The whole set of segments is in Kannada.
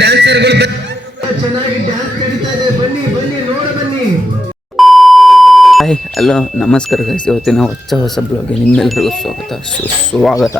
ಡ್ಯಾನ್ಸರ್ಗಳು ಚೆನ್ನಾಗಿ ಡ್ಯಾನ್ಸ್ ಕರೀತಾ ಇದೆ. ಬನ್ನಿ ಬನ್ನಿ ನೋಡ ಬನ್ನಿ. ಹಾಯ್ ಹಲೋ ನಮಸ್ಕಾರ ಗೈಸ್ ಇವತ್ತಿನ ಹೊಚ್ಚ ಹೊಸ ಬ್ಲಾಗ್ಗೆ ನಿಮ್ಮೆಲ್ಲರಿಗೂ ಸ್ವಾಗತ. ಸುಸ್ವಾಗತ.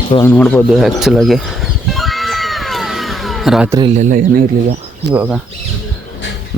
ಇವಾಗ ನೋಡ್ಬೋದು ಆ್ಯಕ್ಚುಲಾಗಿ ರಾತ್ರಿ ಇಲ್ಲೆಲ್ಲ ಏನೂ ಇರಲಿಲ್ಲ ಇವಾಗ.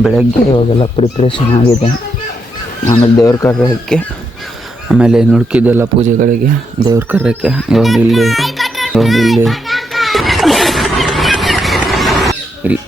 ಬೆಳಗ್ಗೆ ಇವಾಗೆಲ್ಲ ಪ್ರಿಪ್ರೇಷನ್ ಆಗಿದೆ. ಆಮೇಲೆ ದೇವ್ರ ಕಾರ್ಯಕ್ಕೆ, ಆಮೇಲೆ ನುಡ್ಕಿದ್ದೆಲ್ಲ ಪೂಜೆಗಳಿಗೆ ದೇವ್ರ ಕಾರ್ಯಕ್ಕೆ ಇವಾಗ ಇಲ್ಲಿ ಇವಾಗ ಇಲ್ಲಿ. ಇಲ್ಲಿ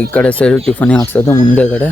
ಈ ಕಡೆ ಸೈಡು ಟಿಫನಿ ಹಾಕ್ಸೋದು ಮುಂದೆ ಕಡೆ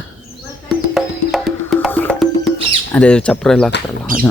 ಅದೇ ಚಪ್ರ ಎಲ್ಲ ಹಾಕ್ತಾರಲ್ಲ ಅದು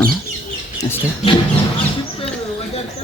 ಅಷ್ಟೇ.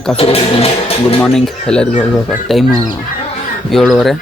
ಕಾಫಿ ಗುಡ್ ಮಾರ್ನಿಂಗ್ ಎಲ್ಲರಿಗೂ ಇವಾಗ ಟೈಮು ಏಳುವರೆ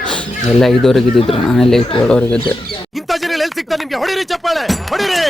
ಎಲ್ಲ ಐದುವರೆಗೆ ಇದ್ದಿದ್ರು ನಾನೇ ಲೈಟ್ ಏಳುವರೆಗೆ ಇದ್ದೆ. ಇಂಥ ಜನ ಎಲ್ಲಿ ಸಿಗ್ತಾರೆ ನಿಮಗೆ? ಹೊಡಿರಿ ಚಪ್ಪಾಳೆ ಹೊಡಿರಿ.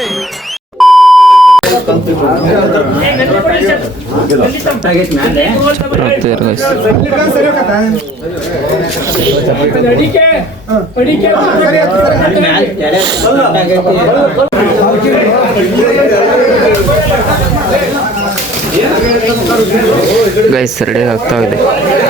ಗೈಸ್ ರೆಡಿ ಆಗ್ತಾ ಇದೆ.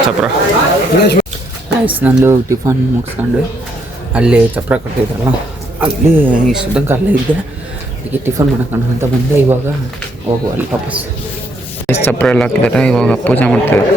ಚಪ್ರ. ಗೈಸ್ ನಂದು ಟಿಫನ್ ಮುಗಿಸ್ಕೊಂಡು ಅಲ್ಲಿ ಚಪ್ರ ಕಟ್ಟಿದ್ರಲ್ಲ, ಅಲ್ಲಿ ಇಷ್ಟದಂಕ ಅಲ್ಲೇ ಇದ್ದೆ. ಅದಕ್ಕೆ ಟಿಫನ್ ಮಾಡ್ಕೊಂಡು ಅಂತ ಬಂದೆ, ಇವಾಗ ಹೋಗುವ ಅಲ್ಲಿ ವಾಪಸ್. ಚಪ್ರ ಎಲ್ಲ ಹಾಕಿದ್ದಾರೆ ಇವಾಗ ಪೂಜೆ ಮಾಡ್ತಿದ್ದಾರೆ.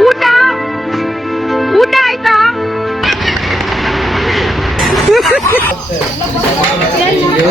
ಊಟ ಊಟ ಆಯ್ತಾ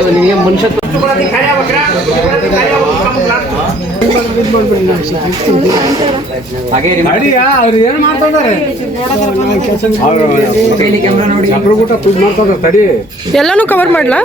ನಿಮಗೆ ಮನುಷ್ಯ ಮಾಡ್ತಾರೆ ಎಲ್ಲಾನು ಕವರ್ ಮಾಡ್ಲಾ?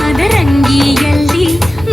ಮದರಂಗಿಯಲ್ಲಿ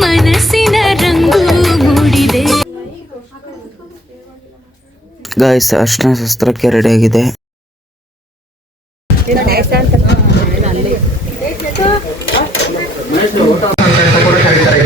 ಮನಸ್ಸಿನ ರಂಗು ಮೂಡಿದೆ. ಗಾಯ್ಸ್ ಅರ್ಶನ ಶಸ್ತ್ರಕ್ಕೆ ರೆಡಿಯಾಗಿದೆ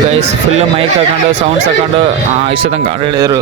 ಗೈಸ್ ಫುಲ್ ಮೈಕ್ ಹಾಕೊಂಡು ಸೌಂಡ್ಸ್ ಹಾಕೊಂಡು ಇಷ್ಟು ತನಕ ಹಾಡು ಹೇಳಿದರು.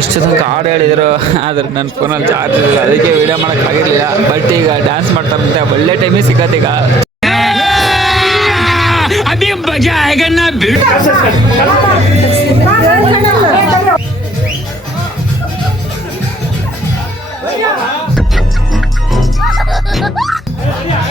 ಇಷ್ಟು ತನಕ ಹಾಡು ಹೇಳಿದರು. ಆದ್ರೆ ನನ್ನ ಫೋನಲ್ಲಿ ಚಾರ್ಜ್ ಇಲ್ಲ. ಅದಕ್ಕೆ ವಿಡಿಯೋ ಮಾಡೋಕ್ಕಾಗಿರಲಿಲ್ಲ ಬಟ್ ಈಗ ಡ್ಯಾನ್ಸ್ ಮಾಡ್ತಾರಂತೆ ಒಳ್ಳೆ ಟೈಮಿಗೆ ಸಿಗತ್ತೆ ಈಗ.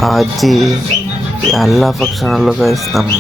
ಆ ಅಜ್ಜಿ ಎಲ್ಲ ಫಂಕ್ಷನಲ್ಲೂ ಗೈಸ್ ನಮ್ಮ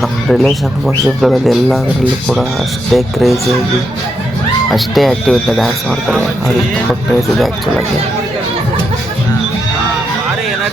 ನಮ್ಮ ರಿಲೇಷನ್ ಫಂಕ್ಷನ್ಗಳಲ್ಲಿ ಎಲ್ಲದರಲ್ಲೂ ಕೂಡ ಅಷ್ಟೇ ಕ್ರೇಜಿಯಾಗಿ ಅಷ್ಟೇ ಆ್ಯಕ್ಟಿವ್ ಇದ್ದ ಡ್ಯಾನ್ಸ್ ಮಾಡ್ತಾರೆ. ಅವ್ರಿಗೆ ತುಂಬ ಕ್ರೇಜ್ ಇದೆ ಆ್ಯಕ್ಚುಲಾಗಿ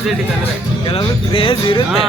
ಎನರ್ಜೆಟಿಕ್ ಅಂದ್ರೆ. ಕೆಲವು ಕ್ರೇಜ್ ಇರುತ್ತೆ.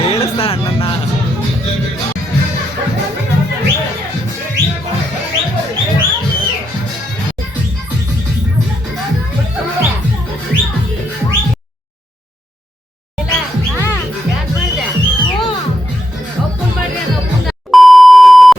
ಹೇಳಿಸ್ತಾ ಅಣ್ಣನ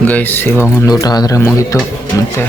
ಗೈಸ್ ಇವಾಗ ಒಂದು ಊಟ ಆದರೆ ಮುಗೀತು. ಮತ್ತು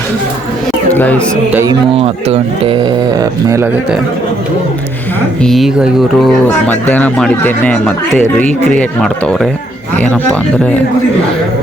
ಗೈಸ್ ಟೈಮು ಹತ್ತು ಗಂಟೆ ಮೇಲಾಗುತ್ತೆ. ಈಗ ಇವರು ಮಧ್ಯಾಹ್ನ ಮಾಡಿದ್ದೇನೆ, ಮತ್ತೆ ರೀಕ್ರಿಯೇಟ್ ಮಾಡ್ತವ್ರೆ. ಏನಪ್ಪ ಅಂದರೆ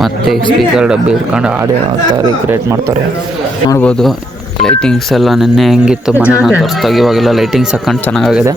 ಮತ್ತೆ ಸ್ಪೀಕರ್ ಡಬ್ಬಿ ಇಟ್ಕೊಂಡು ಹಾಡು ಅಂತ ರೀಕ್ರಿಯೇಟ್ ಮಾಡ್ತಾರೆ. ನೋಡ್ಬೋದು ಲೈಟಿಂಗ್ಸ್ ಎಲ್ಲ ನಿನ್ನೆ ಹೆಂಗಿತ್ತು ಮನೆ ತೋರಿಸ್ದಾಗ ಇವಾಗೆಲ್ಲ ಲೈಟಿಂಗ್ಸ್ ಹಾಕೊಂಡು ಚೆನ್ನಾಗಾಗಿದೆ.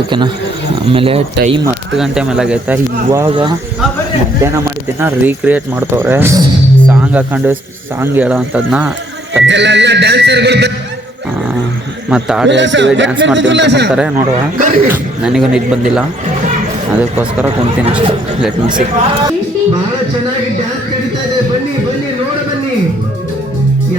ಓಕೆನಾ ಆಮೇಲೆ ಟೈಮ್ ಹತ್ತು ಗಂಟೆ ಮೇಲಾಗೈತೆ. ಇವಾಗ ಮಧ್ಯಾಹ್ನ ಮಾಡಿದ್ದನ್ನ ರೀಕ್ರಿಯೇಟ್ ಮಾಡ್ತವ್ರೆ. ಸಾಂಗ್ ಹಾಕೊಂಡು ಸಾಂಗ್ ಹೇಳೋ ಅಂಥದ್ದನ್ನ ಮತ್ತು ಹೇಳ್ತೀವಿ ಡ್ಯಾನ್ಸ್ ಮಾಡ್ತೀವಿ ಅಂತ ಮಾಡ್ತಾರೆ ನೋಡುವ. ನನಗೂ ನಿದ್ದು ಬಂದಿಲ್ಲ. ಅದಕ್ಕೋಸ್ಕರ ಕುಂತೀನಿ ಅಷ್ಟೇ. ಲೆಟ್ ಮಿಸಿ ಬಹಳ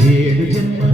ದಯವಿಟ್ಟು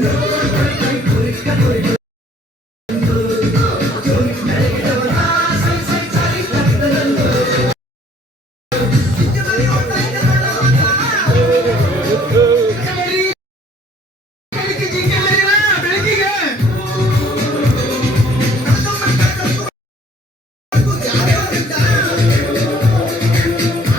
Música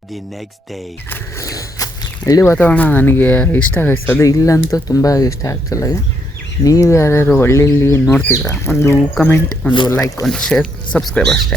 ರವಿ ನೆಕ್ಸ್ಟ್ ಡೇ ಹಳ್ಳಿ ವಾತಾವರಣ ನನಗೆ ಇಷ್ಟ ಆಗಿಸ್ತದೆ ಇಲ್ಲಂತೂ ತುಂಬ ಇಷ್ಟ ಆಗ್ತಿಲ್ಲ ನೀವು ಯಾರ್ಯಾರು ಹಳ್ಳಿಯಲ್ಲಿ ನೋಡ್ತಿದ್ರ ಒಂದು ಕಮೆಂಟ್ ಒಂದು ಲೈಕ್ ಒಂದು ಶೇರ್ ಸಬ್ಸ್ಕ್ರೈಬ್ ಅಷ್ಟೇ.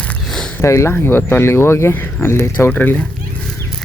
ಇಲ್ಲ, ಇವತ್ತು ಅಲ್ಲಿ ಹೋಗಿ, ಅಲ್ಲಿ ಚೌಟ್ರಲ್ಲಿ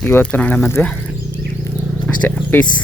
ಇವತ್ತು ನಾಳೆ ಮದುವೆ. ಅಷ್ಟೇ ಪೀಸ್